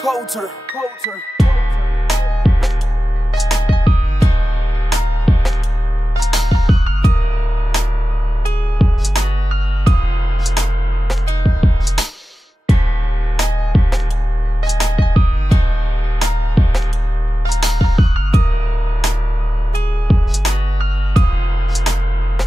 Coulter, Coulter.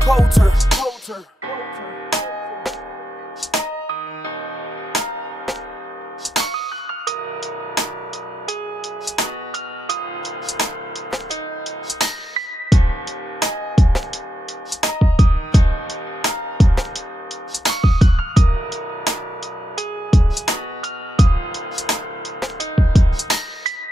Coulter.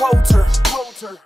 Coulter, Coulter.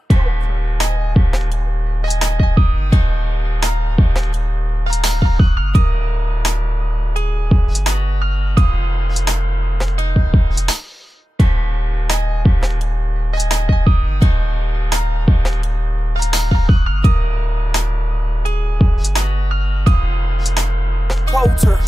Coulter,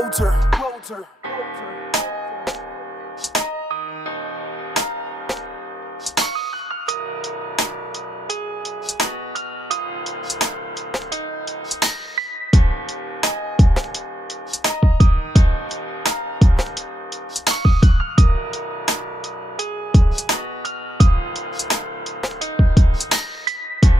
Walter. Walter. Walter.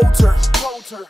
culture. culture.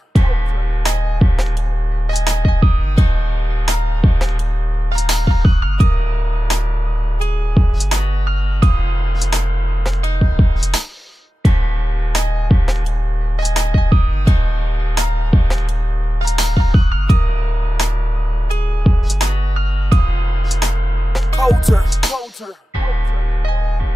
Culture. Coulter.